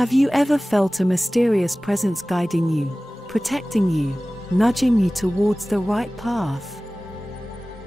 Have you ever felt a mysterious presence guiding you, protecting you, nudging you towards the right path?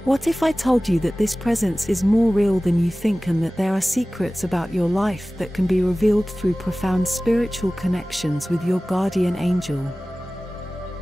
What if I told you that this presence is more real than you think and that there are secrets about your life that can be revealed through profound spiritual connections with your guardian angel?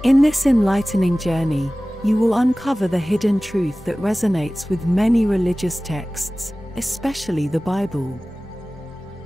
In this enlightening journey, you will uncover the hidden truth that resonates with many religious texts, especially the Bible.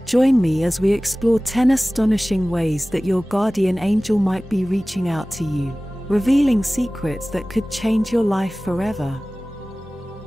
Join me as we explore 10 astonishing ways that your guardian angel might be reaching out to you, revealing secrets that could change your life forever.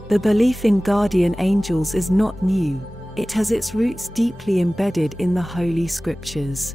The belief in guardian angels is not new, it has its roots deeply embedded in the Holy Scriptures.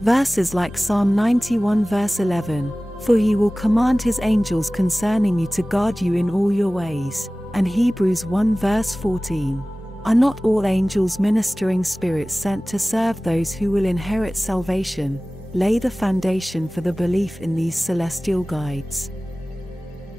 Verses like Psalm 91 verse 11, For he will command his angels concerning you to guard you in all your ways, and Hebrews 1 verse 14. Are not all angels ministering spirits sent to serve those who will inherit salvation, lay the foundation for the belief in these celestial guides?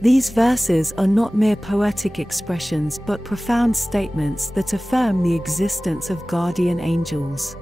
These verses are not mere poetic expressions but profound statements that affirm the existence of guardian angels.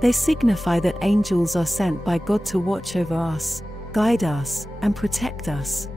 They signify that angels are sent by God to watch over us, guide us, and protect us.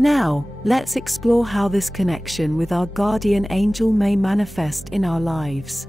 Now, let's explore how this connection with our guardian angel may manifest in our lives.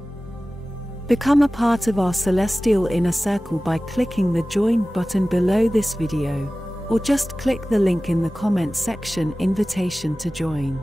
Become a part of our celestial inner circle by clicking the join button below this video or just click the link in the comment section invitation to join.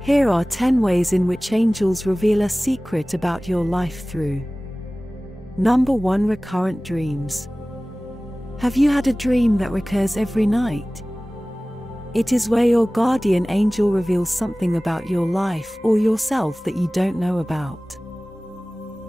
Here are 10 ways in which angels reveal a secret about your life through. Number 1 Recurrent Dreams. Have you had a dream that recurs every night? It is where your guardian angel reveals something about your life or yourself that you don't know about.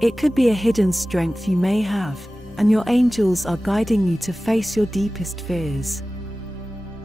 It could be a hidden strength you may have, and your angels are guiding you to face your deepest fears.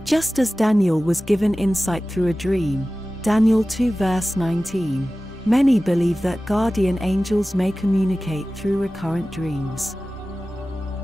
Just as Daniel was given insight through a dream, Daniel 2 verse 19, many believe that guardian angels may communicate through recurrent dreams.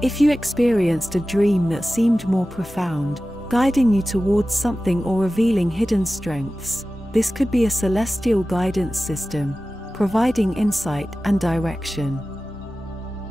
If you experienced a dream that seemed more profound, guiding you towards something or revealing hidden strengths, this could be a celestial guidance system, providing insight and direction.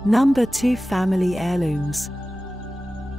Number 2 Family Heirlooms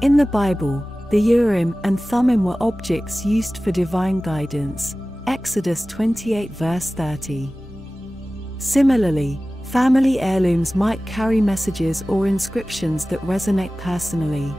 In the Bible, the Urim and Thummim were objects used for divine guidance, Exodus 28 verse 30. Similarly, family heirlooms might carry messages or inscriptions that resonate personally.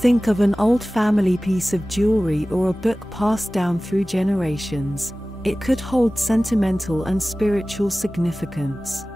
Think of an old family piece of jewelry or a book passed down through generations. It could hold sentimental and spiritual significance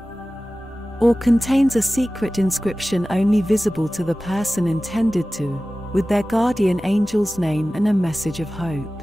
or contains a secret inscription only visible to the person intended to, with their guardian angel's name and a message of hope.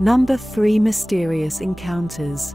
Number 3 Mysterious Encounters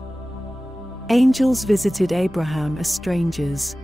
Angels visited Abraham as strangers.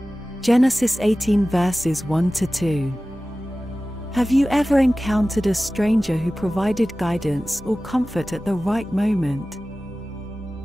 Genesis 18 verses 1 to 2. Have you ever encountered a stranger who provided guidance or comfort at the right moment?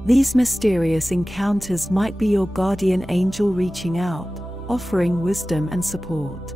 These mysterious encounters might be your guardian angel reaching out, offering wisdom and support.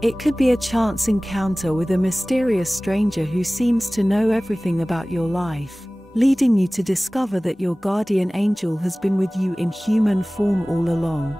It could be a chance encounter with a mysterious stranger who seems to know everything about your life, leading you to discover that your guardian angel has been with you in human form all along.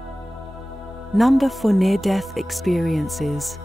Number 4 Near Death Experiences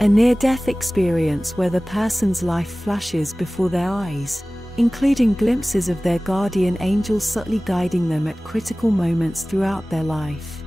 A near death experience where the person's life flashes before their eyes, including glimpses of their guardian angel subtly guiding them at critical moments throughout their life.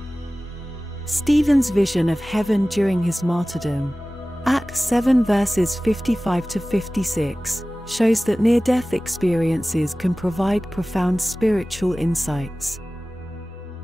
Stephen's vision of heaven during his martyrdom, Acts 7 verses 55 to 56, shows that near death experiences can provide profound spiritual insights.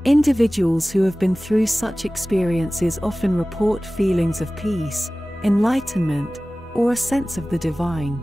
Individuals who have been through such experiences often report feelings of peace, enlightenment, or a sense of the divine.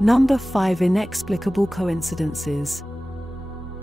Number 5 Inexplicable Coincidences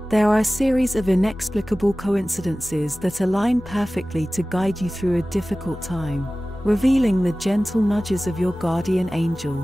There are a series of inexplicable coincidences that align perfectly to guide you through a difficult time, revealing the gentle nudges of your guardian angel.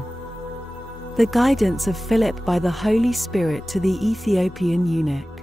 The guidance of Philip by the Holy Spirit to the Ethiopian eunuch.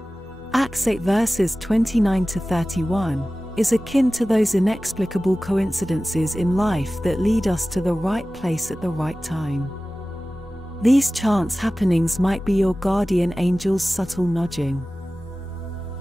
Acts 8 verses 29 to 31 is akin to those inexplicable coincidences in life that lead us to the right place at the right time. These chance happenings might be your guardian angel's subtle nudging.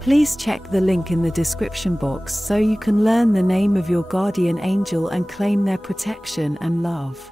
Please check the link in the description box so you can learn the name of your guardian angel and claim their protection and love.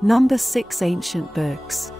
Number 6 Ancient Books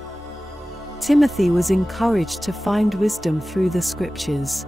Timothy was encouraged to find wisdom through the scriptures.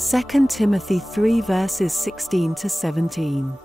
2 Timothy 3 verses 16 to 17.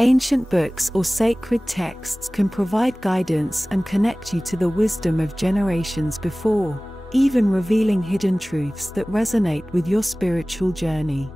Ancient books or sacred texts can provide guidance and connect you to the wisdom of generations before even revealing hidden truths that resonate with your spiritual journey.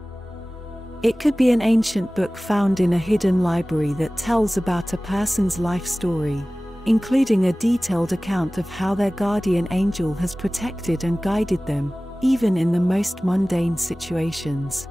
It could be an ancient book found in a hidden library that tells about a person's life story, including a detailed account of how their guardian angel has protected and guided them, even in the most mundane situations.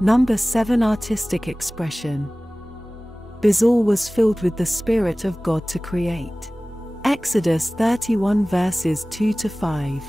Number 7 Artistic Expression Bezalel was filled with the Spirit of God to create. Exodus 31 verses 2 to 5.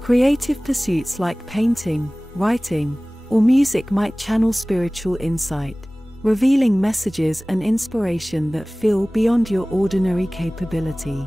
Creative pursuits like painting, writing, or music might channel spiritual insight, revealing messages and inspiration that feel beyond your ordinary capability.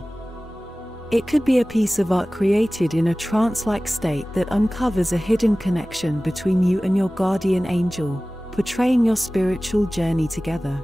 It could be a piece of art created in a trance like state that uncovers a hidden connection between you and your guardian angel, portraying your spiritual journey together.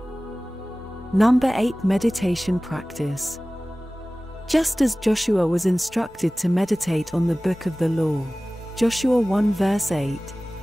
Number 8 Meditation Practice just as Joshua was instructed to meditate on the book of the law, Joshua 1 verse 8,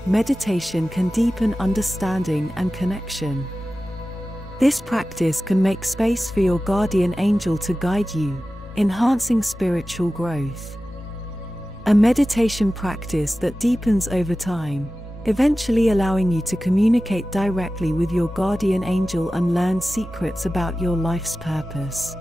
meditation can deepen understanding and connection. This practice can make space for your guardian angel to guide you, enhancing spiritual growth. A meditation practice that deepens over time, eventually allowing you to communicate directly with your guardian angel and learn secrets about your life's purpose.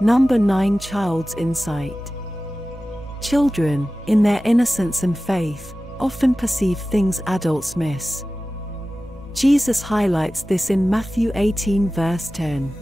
Number 9 Child's Insight Children, in their innocence and faith, often perceive things adults miss. Jesus highlights this in Matthew 18 verse 10.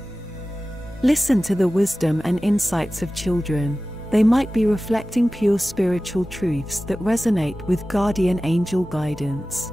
Listen to the wisdom and insights of children, they might be reflecting pure spiritual truths that resonate with guardian angel guidance.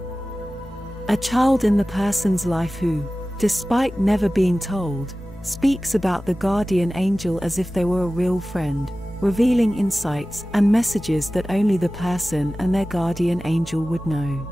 A child in the person's life who, despite never being told, speaks about the guardian angel as if they were a real friend, revealing insights and messages that only the person and their guardian angel would know.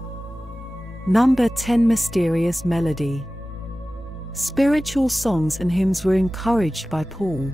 Number 10 Mysterious Melody Spiritual songs and hymns were encouraged by Paul.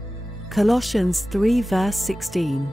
Colossians 3 verse 16.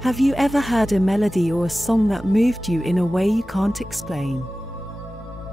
Have you ever heard a melody or a song that moved you in a way you can't explain?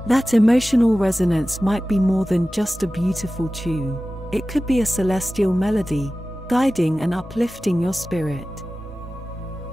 That emotional resonance might be more than just a beautiful tune, it could be a celestial melody, guiding and uplifting your spirit.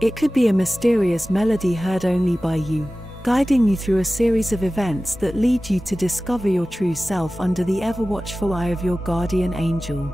It could be a mysterious melody heard only by you, guiding you through a series of events that lead you to discover your true self under the ever watchful eye of your guardian angel.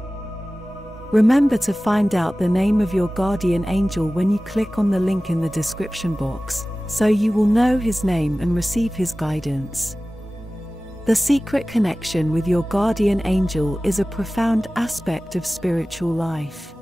Remember to find out the name of your guardian angel when you click on the link in the description box, so you will know his name and receive his guidance. The secret connection with your guardian angel is a profound aspect of spiritual life.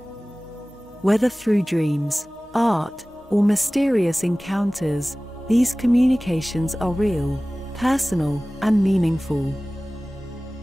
Whether through dreams, art, or mysterious encounters, these communications are real, personal, and meaningful.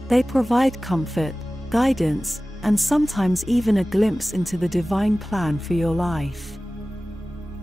They provide comfort, guidance, and sometimes even a glimpse into the divine plan for your life.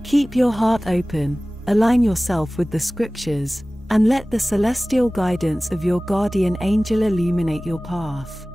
Keep your heart open, align yourself with the scriptures, and let the celestial guidance of your guardian angel illuminate your path.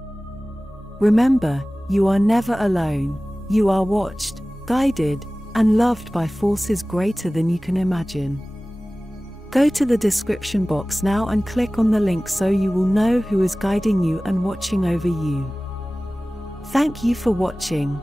Remember, you are never alone, you are watched, guided, and loved by forces greater than you can imagine. Go to the description box now and click on the link so you will know who is guiding you and watching over you. Thank you for watching.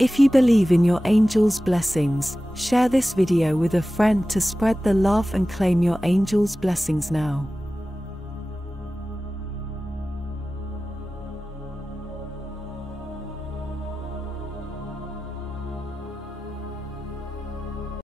If you believe in your angel's blessings, share this video with a friend to spread the love and claim your angel's blessings now.